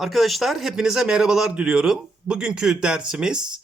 Arkadaşlar hepinize merhabalar diliyorum. Bugünkü dersimiz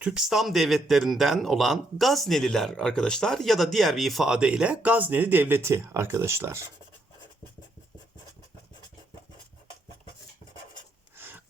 Türk İslam devletlerinden olan Gazneliler arkadaşlar ya da diğer bir ifadeyle Gazneli Devleti arkadaşlar.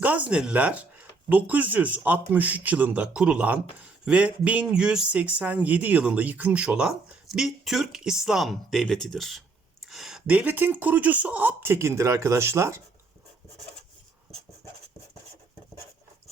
Gazneliler 963 yılında kurulan ve 1187 yılında yıkılmış olan bir Türk İslam devletidir. Devletin kurucusu Abtekin'dir arkadaşlar.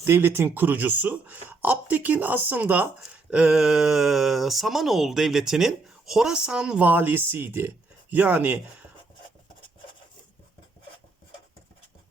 Devletin kurucusu. Abtekin aslında eee Samanoğlu Devleti'nin Horasan valisiydi. Yani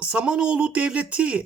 Samanoğlu Devleti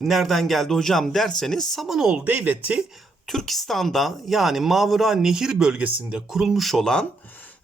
nereden geldi hocam derseniz Samanoğlu Devleti Türkistan'da yani Mavra Nehir bölgesinde kurulmuş olan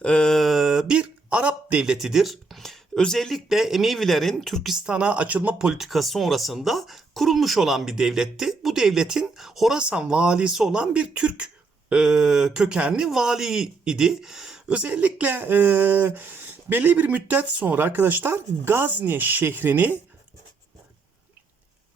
e, bir Arap devletidir. Özellikle Emevilerin Türkistan'a açılma politikası sonrasında kurulmuş olan bir devletti. Bu devletin Horasan valisi olan bir Türk e, kökenli vali idi. Özellikle e, belli bir müddet sonra arkadaşlar Gazne şehrini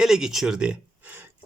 ele geçirdi.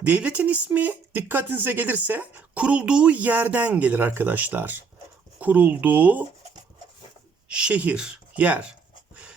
Devletin ismi dikkatinize gelirse kurulduğu yerden gelir arkadaşlar. Kurulduğu şehir, yer.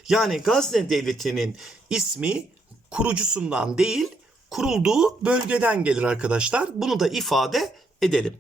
Yani Gazne Devleti'nin ismi kurucusundan değil, kurulduğu bölgeden gelir arkadaşlar. Bunu da ifade edelim.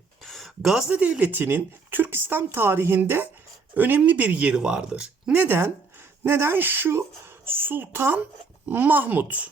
Gazne Devleti'nin Türk İslam tarihinde önemli bir yeri vardır. Neden? Neden şu Sultan Mahmut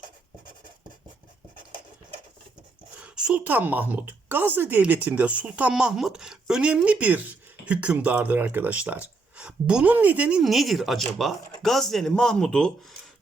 Sultan Mahmut. Gazze Devleti'nde Sultan Mahmut önemli bir hükümdardır arkadaşlar. Bunun nedeni nedir acaba? Gazneli Mahmud'u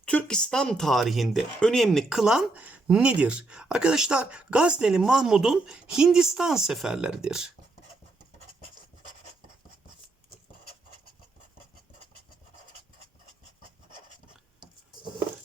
Türk İslam tarihinde önemli kılan nedir? Arkadaşlar Gazneli Mahmud'un Hindistan seferleridir.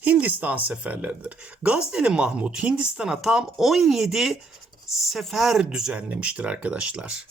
Hindistan seferleridir. Gazneli Mahmut Hindistan'a tam 17 sefer düzenlemiştir arkadaşlar.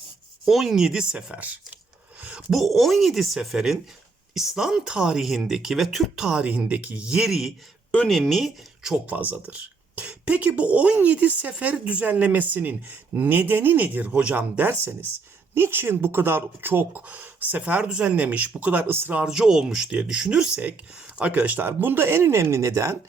17 sefer. Bu 17 seferin İslam tarihindeki ve Türk tarihindeki yeri, önemi çok fazladır. Peki bu 17 sefer düzenlemesinin nedeni nedir hocam derseniz, niçin bu kadar çok sefer düzenlemiş, bu kadar ısrarcı olmuş diye düşünürsek, arkadaşlar bunda en önemli neden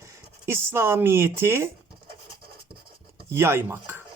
İslamiyeti yaymak.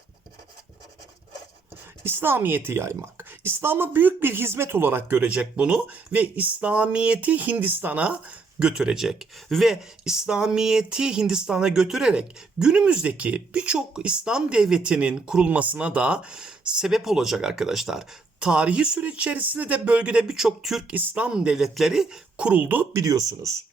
İslamiyeti yaymak. İslam'a büyük bir hizmet olarak görecek bunu ve İslamiyeti Hindistan'a götürecek ve İslamiyeti Hindistan'a götürerek günümüzdeki birçok İslam devletinin kurulmasına da sebep olacak arkadaşlar. Tarihi süreç içerisinde de bölgede birçok Türk İslam devletleri kuruldu biliyorsunuz.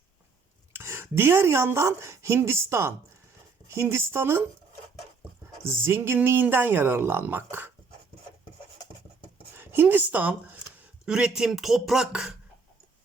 Diğer yandan Hindistan. Hindistan'ın zenginliğinden yararlanmak. Hindistan üretim, toprak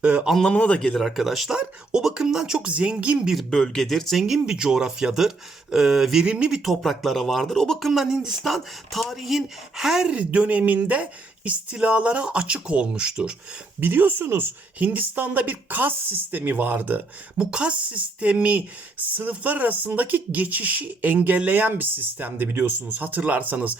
e, anlamına da gelir arkadaşlar. O bakımdan çok zengin bir bölgedir, zengin bir coğrafyadır, e, verimli bir topraklara vardır. O bakımdan Hindistan tarihin her döneminde istilalara açık olmuştur. Biliyorsunuz Hindistan'da bir kas sistemi vardı. Bu kas sistemi sınıflar arasındaki geçişi engelleyen bir sistemdi biliyorsunuz. Hatırlarsanız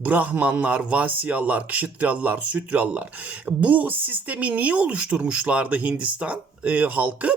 Brahmanlar, Vasyalar, Kşitryalılar, Sütryalılar. Bu sistemi niye oluşturmuşlardı Hindistan e, halkı?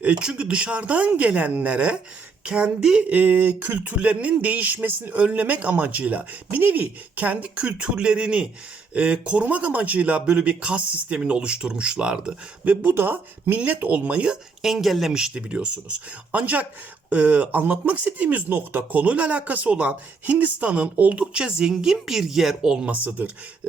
E, çünkü dışarıdan gelenlere kendi e, kültürlerinin değişmesini önlemek amacıyla bir nevi kendi kültürlerini e, korumak amacıyla böyle bir kas sistemini oluşturmuşlardı. Ve bu da millet olmayı engellemişti biliyorsunuz. Ancak e, anlatmak istediğimiz nokta konuyla alakası olan Hindistan'ın oldukça zengin bir yer olmasıdır.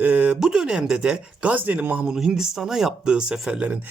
E, bu dönemde de Gazneli Mahmud'un Hindistan'a yaptığı seferlerin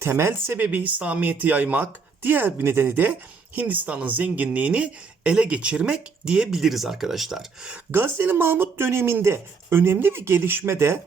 temel sebebi İslamiyet'i yaymak, diğer bir nedeni de Hindistan'ın zenginliğini ele geçirmek diyebiliriz arkadaşlar. Gazneli Mahmut döneminde önemli bir gelişme de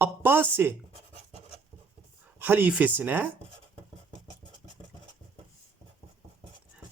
Abbasi halifesine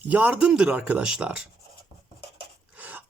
yardımdır arkadaşlar.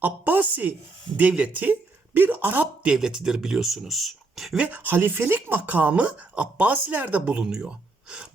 Abbasi devleti bir Arap devletidir biliyorsunuz. Ve halifelik makamı Abbasilerde bulunuyor.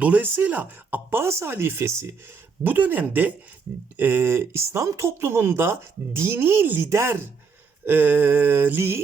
Dolayısıyla Abbas halifesi bu dönemde e, İslam toplumunda dini liderliği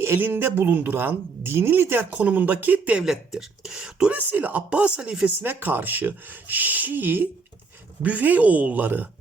elinde bulunduran dini lider konumundaki devlettir. Dolayısıyla Abbas halifesine karşı Şii Büvey oğulları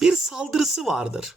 bir saldırısı vardır.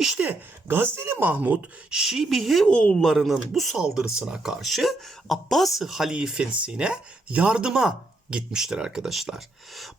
İşte Gazneli Mahmud Şibihe oğullarının bu saldırısına karşı Abbas halifesine yardıma gitmiştir arkadaşlar.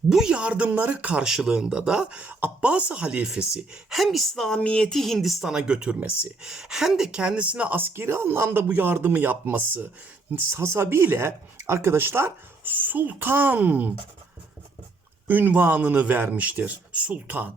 Bu yardımları karşılığında da Abbas halifesi hem İslamiyeti Hindistan'a götürmesi hem de kendisine askeri anlamda bu yardımı yapması hasabiyle arkadaşlar sultan ünvanını vermiştir. Sultan.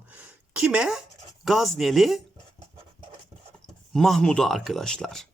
Kime? Gazneli Mahmud'a arkadaşlar.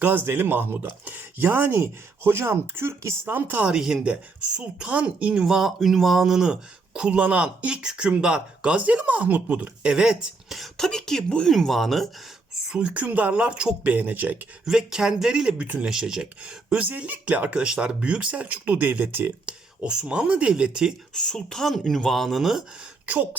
Gazneli Mahmud'a. Yani hocam Türk İslam tarihinde sultan inva ünvanını kullanan ilk hükümdar Gazneli Mahmud mudur? Evet. Tabii ki bu ünvanı su hükümdarlar çok beğenecek ve kendileriyle bütünleşecek. Özellikle arkadaşlar Büyük Selçuklu Devleti, Osmanlı Devleti sultan ünvanını çok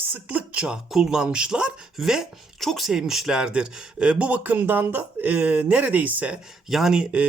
sıklıkça kullanmışlar ve çok sevmişlerdir. E, bu bakımdan da e, neredeyse yani e,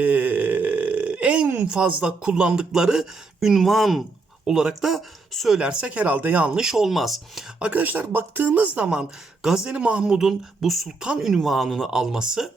en fazla kullandıkları ünvan olarak da söylersek herhalde yanlış olmaz. Arkadaşlar baktığımız zaman Gazneli Mahmud'un bu sultan ünvanını alması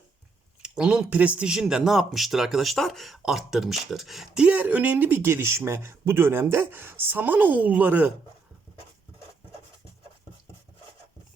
onun prestijini de ne yapmıştır arkadaşlar? Arttırmıştır. Diğer önemli bir gelişme bu dönemde Samanoğulları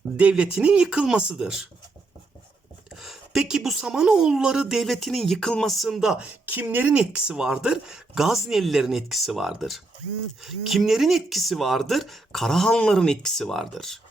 devletinin yıkılmasıdır. Peki bu Samanoğulları devletinin yıkılmasında kimlerin etkisi vardır? Gaznelilerin etkisi vardır. Kimlerin etkisi vardır? Karahanların etkisi vardır.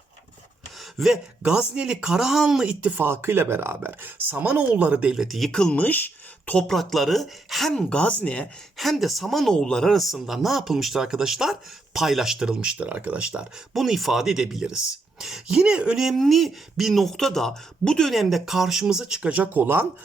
Ve Gazneli Karahanlı ittifakıyla beraber Samanoğulları devleti yıkılmış, toprakları hem Gazne hem de Samanoğulları arasında ne yapılmıştır arkadaşlar? Paylaştırılmıştır arkadaşlar. Bunu ifade edebiliriz. Yine önemli bir nokta da bu dönemde karşımıza çıkacak olan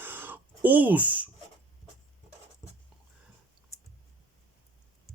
Oğuz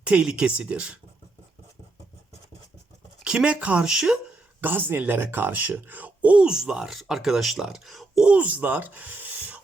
tehlikesidir. Kime karşı? Gaznelilere karşı. Oğuzlar arkadaşlar. Oğuzlar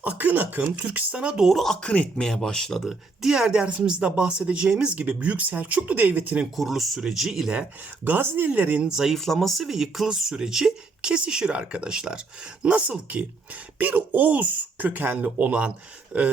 akın akın Türkistan'a doğru akın etmeye başladı. Diğer dersimizde bahsedeceğimiz gibi Büyük Selçuklu Devleti'nin kuruluş süreci ile Gaznelilerin zayıflaması ve yıkılış süreci kesişir arkadaşlar. Nasıl ki bir Oğuz kökenli olan e,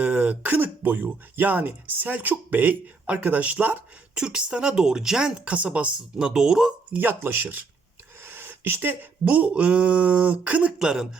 Kınık boyu yani Selçuk Bey arkadaşlar Türkistan'a doğru Cent kasabasına doğru yaklaşır. İşte bu e, kınıkların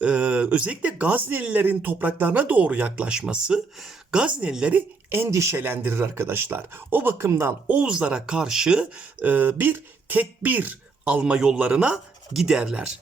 e, özellikle Gaznelilerin topraklarına doğru yaklaşması Gaznelileri endişelendirir arkadaşlar. O bakımdan Oğuzlara karşı e, bir tedbir alma yollarına giderler.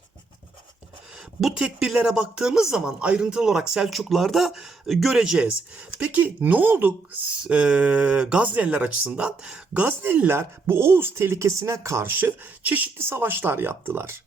Bu tedbirlere baktığımız zaman ayrıntılı olarak Selçuklularda göreceğiz. Peki ne oldu e, Gazneliler açısından? Gazneliler bu Oğuz tehlikesine karşı çeşitli savaşlar yaptılar.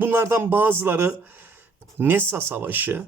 Bunlardan bazıları Nesa Savaşı,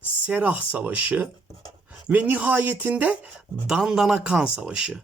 Serah Savaşı ve nihayetinde Dandanakan Savaşı.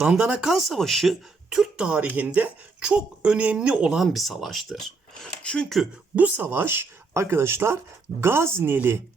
Dandanakan Savaşı Türk tarihinde çok önemli olan bir savaştır. Çünkü bu savaş arkadaşlar Gazneli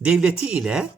devleti ile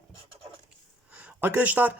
arkadaşlar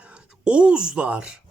Oğuzlar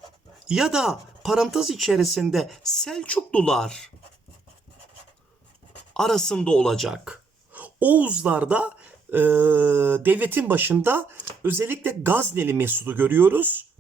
ya da parantez içerisinde Selçuklular arasında olacak. Oğuzlarda e, devletin başında özellikle Gazneli Mesud'u görüyoruz.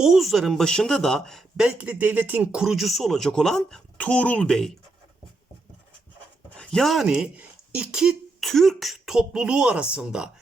Oğuzların başında da belki de devletin kurucusu olacak olan Tuğrul Bey. Yani iki Türk topluluğu arasında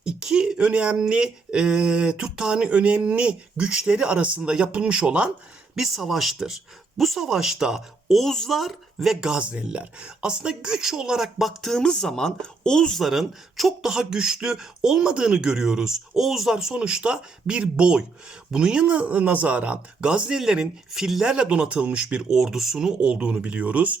iki önemli e, Türk tane önemli güçleri arasında yapılmış olan bir savaştır. Bu savaşta Oğuzlar ve Gazneliler. Aslında güç olarak baktığımız zaman Oğuzların çok daha güçlü olmadığını görüyoruz. Oğuzlar sonuçta bir boy. Bunun yanına nazaran Gaznelilerin fillerle donatılmış bir ordusunu olduğunu biliyoruz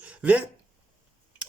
ve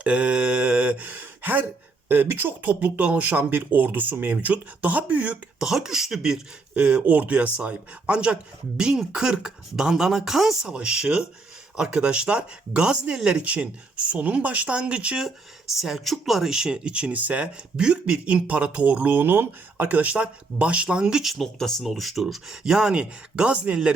eee, her birçok topluluktan oluşan bir ordusu mevcut. Daha büyük, daha güçlü bir e, orduya sahip. Ancak 1040 Dandanakan Savaşı arkadaşlar Gazneliler için sonun başlangıcı, Selçuklular için, için ise büyük bir imparatorluğunun arkadaşlar başlangıç noktasını oluşturur. Yani Gazneliler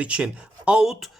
için out,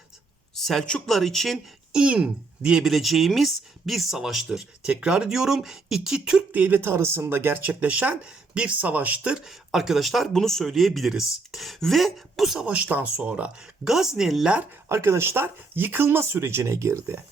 Selçuklar için in diyebileceğimiz bir savaştır. Tekrar ediyorum iki Türk devleti arasında gerçekleşen bir savaştır. Arkadaşlar bunu söyleyebiliriz. Ve bu savaştan sonra Gazneliler arkadaşlar yıkılma sürecine girdi.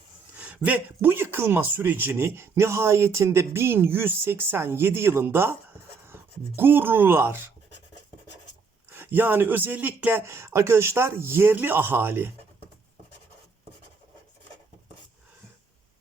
Ve bu yıkılma sürecini nihayetinde 1187 yılında Gurlular yani özellikle arkadaşlar yerli ahali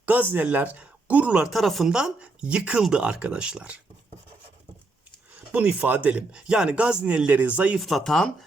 Gazneliler Gurlular tarafından yıkıldı arkadaşlar. Bunu ifade edelim. Yani Gaznelileri zayıflatan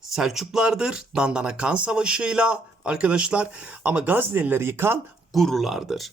Selçuklardır. Dandana Kan Savaşı'yla arkadaşlar ama Gaznelileri yıkan Gurlulardır.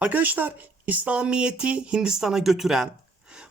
Arkadaşlar İslamiyet'i Hindistan'a götüren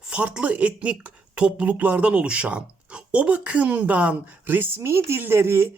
farklı etnik topluluklardan oluşan o bakımdan resmi dilleri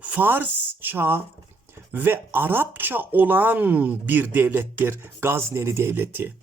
Farsça ve Arapça olan bir devlettir Gazneli Devleti.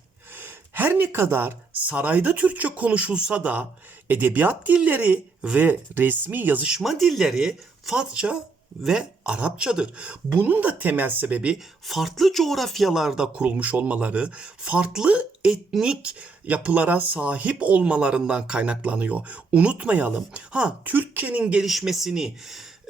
Her ne kadar sarayda Türkçe konuşulsa da edebiyat dilleri ve resmi yazışma dilleri Farsça ve Arapçadır. Bunun da temel sebebi farklı coğrafyalarda kurulmuş olmaları, farklı etnik yapılara sahip olmalarından kaynaklanıyor. Unutmayalım. Ha Türkçenin gelişmesini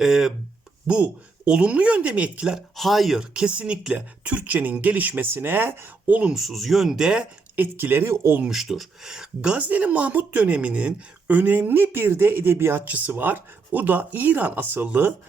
e, bu olumlu yönde mi etkiler? Hayır, kesinlikle Türkçenin gelişmesine olumsuz yönde etkileri olmuştur. Gazneli Mahmut döneminin önemli bir de edebiyatçısı var. O da İran asıllı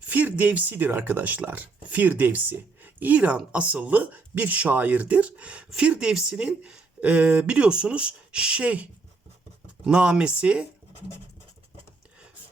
Firdevsi'dir arkadaşlar. Firdevsi. İran asıllı bir şairdir. Firdevsi'nin e, biliyorsunuz Şeyh namesi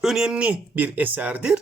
önemli bir eserdir.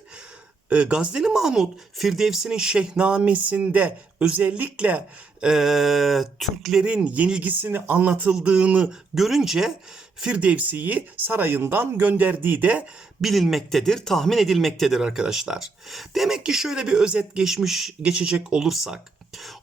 E, Gazneli Mahmut Firdevsi'nin Şehnamesi'nde özellikle e, Türklerin yenilgisini anlatıldığını görünce Firdevsi'yi sarayından gönderdiği de bilinmektedir, tahmin edilmektedir arkadaşlar. Demek ki şöyle bir özet geçmiş geçecek olursak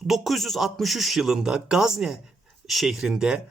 963 yılında Gazne şehrinde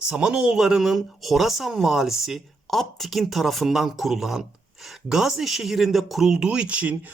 Samanoğullarının Horasan valisi Abtik'in tarafından kurulan Gazne şehrinde kurulduğu için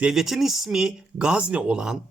devletin ismi Gazne olan,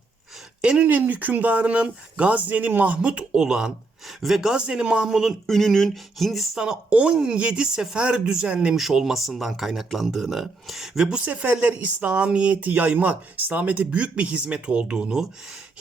en önemli hükümdarının Gazneli Mahmut olan ve Gazneli Mahmud'un ününün Hindistan'a 17 sefer düzenlemiş olmasından kaynaklandığını ve bu seferler İslamiyet'i yaymak, İslamiyet'e büyük bir hizmet olduğunu,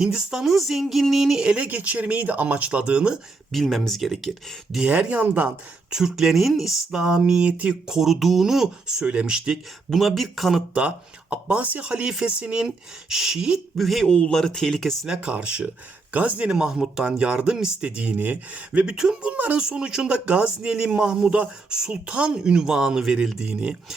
Hindistan'ın zenginliğini ele geçirmeyi de amaçladığını bilmemiz gerekir. Diğer yandan Türklerin İslamiyet'i koruduğunu söylemiştik. Buna bir kanıt da Abbasi halifesinin Şiit Büheyoğulları tehlikesine karşı Gazneli Mahmud'dan yardım istediğini ve bütün bunların sonucunda Gazneli Mahmud'a sultan ünvanı verildiğini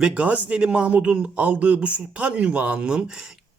ve Gazneli Mahmud'un aldığı bu sultan ünvanının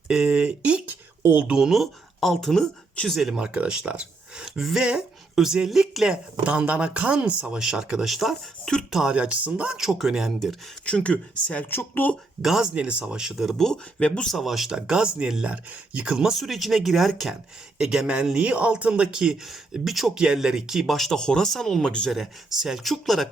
e, ilk olduğunu altını çizelim arkadaşlar. Ve özellikle Dandanakan Savaşı arkadaşlar Türk tarihi açısından çok önemlidir. Çünkü Selçuklu Gazneli Savaşı'dır bu ve bu savaşta Gazneliler yıkılma sürecine girerken egemenliği altındaki birçok yerleri ki başta Horasan olmak üzere Selçuklara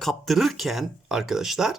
kaptırırken arkadaşlar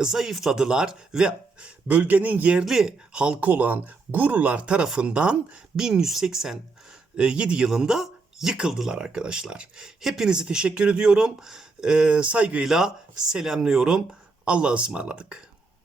zayıfladılar ve bölgenin yerli halkı olan Gurular tarafından 1187 yılında yıkıldılar arkadaşlar. Hepinizi teşekkür ediyorum. Ee, saygıyla selamlıyorum. Allah'a ısmarladık.